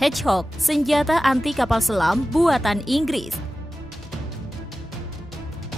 Hedgehog, senjata anti kapal selam buatan Inggris.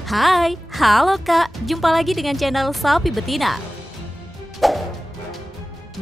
Hai, halo kak, jumpa lagi dengan channel Sapi Betina.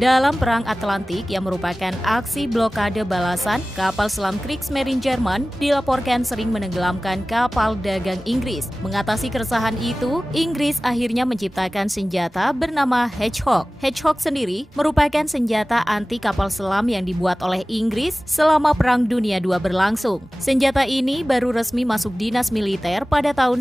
Dalam Perang Atlantik yang merupakan aksi blokade balasan, kapal selam Kriegsmarine Jerman dilaporkan sering menenggelamkan kapal dagang Inggris. Mengatasi keresahan itu, Inggris akhirnya menciptakan senjata bernama Hedgehog. Hedgehog sendiri merupakan senjata anti kapal selam yang dibuat oleh Inggris selama Perang Dunia II berlangsung. Senjata ini baru resmi masuk dinas militer pada tahun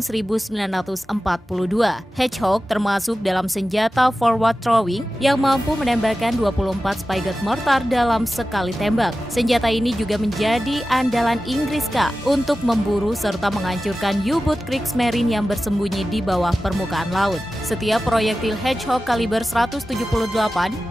1942. Hedgehog termasuk dalam senjata forward throwing yang mampu menembakkan 24 Spygate mortar dalam sekali tembak. Senjata ini juga menjadi andalan Inggris Kak untuk memburu serta menghancurkan U-boat Kriegsmarine yang bersembunyi di bawah permukaan laut. Setiap proyektil Hedgehog kaliber 178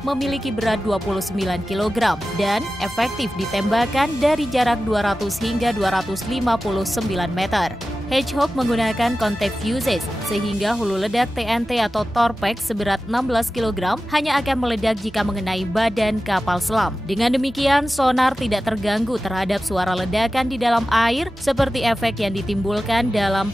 memiliki berat 29 kg dan efektif ditembakkan dari jarak 200 hingga 259 meter. Hedgehog menggunakan contact fuses, sehingga hulu ledak TNT atau torpek seberat 16 kg hanya akan meledak jika mengenai badan kapal selam. Dengan demikian, sonar tidak terganggu terhadap suara ledakan di dalam air seperti efek yang ditimbulkan dalam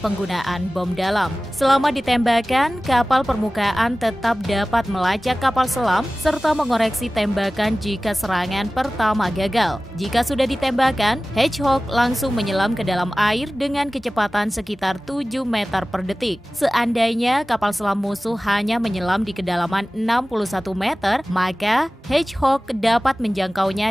penggunaan bom dalam. Selama ditembakkan, kapal permukaan tetap dapat melacak kapal selam serta mengoreksi tembakan jika serangan pertama gagal. Jika sudah ditembakkan, Hedgehog langsung menyelam ke dalam air dengan kecepatan kecepatan sekitar 7 meter per detik. Seandainya kapal selam musuh hanya menyelam di kedalaman 61 meter, maka Hedgehog dapat menjangkaunya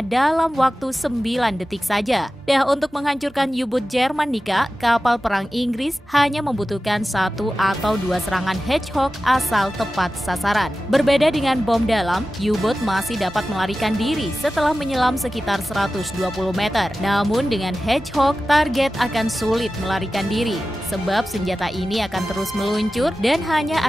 dalam waktu 9 detik saja. Dah untuk menghancurkan U-boat Jerman nika, kapal perang Inggris hanya membutuhkan satu atau dua serangan Hedgehog asal tepat sasaran. Berbeda dengan bom dalam, U-boat masih dapat melarikan diri setelah menyelam sekitar 120 meter. Namun dengan Hedgehog, target akan sulit melarikan diri sendiri, sebab senjata ini akan terus meluncur dan hanya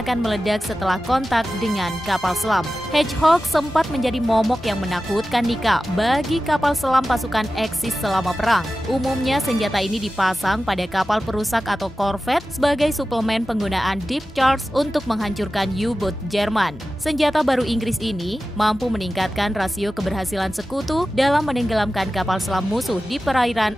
akan meledak setelah kontak dengan kapal selam. Hedgehog sempat menjadi momok yang menakutkan Nika bagi kapal selam pasukan Axis selama perang. Umumnya senjata ini dipasang pada kapal perusak atau korvet sebagai suplemen penggunaan deep charge untuk menghancurkan U-boat Jerman. Senjata baru Inggris ini mampu meningkatkan rasio keberhasilan sekutu dalam menenggelamkan kapal selam musuh di perairan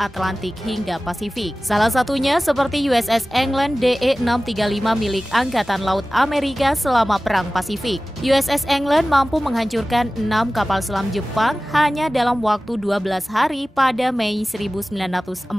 Atlantik hingga Pasifik. Salah satunya seperti seperti USS England DE-635 milik Angkatan Laut Amerika selama Perang Pasifik. USS England mampu menghancurkan 6 kapal selam Jepang hanya dalam waktu 12 hari pada Mei 1944.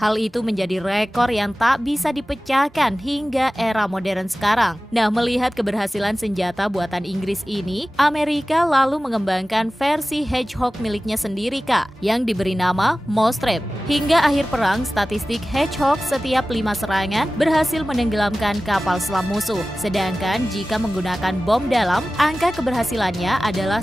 Hal itu menjadi rekor yang tak bisa dipecahkan hingga era modern sekarang. Nah, melihat keberhasilan senjata buatan Inggris ini, Amerika lalu mengembangkan versi Hedgehog miliknya sendiri, Kak, yang diberi nama Mostrep. Hingga akhir perang, statistik Hedgehog Hawk setiap lima serangan berhasil menenggelamkan kapal selam musuh. Sedangkan jika menggunakan bom dalam, angka keberhasilannya adalah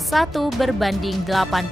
satu berbanding 80.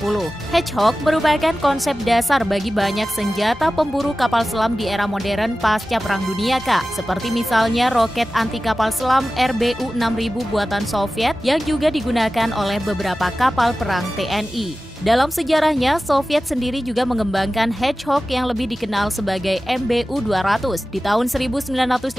Hedgehog merupakan konsep dasar bagi banyak senjata pemburu kapal selam di era modern pasca Perang Dunia Kak, seperti misalnya roket anti kapal selam RBU-6000 buatan Soviet yang juga digunakan oleh beberapa kapal perang TNI. Dalam sejarahnya, Soviet sendiri juga mengembangkan Hedgehog yang lebih dikenal sebagai MBU-200. Di tahun 1956,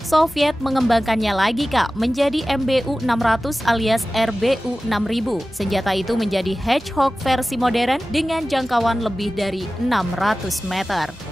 Soviet mengembangkannya lagi kak menjadi MBU-600 alias RBU-6000. Senjata itu menjadi Hedgehog versi modern dengan jangkauan lebih dari 600 meter.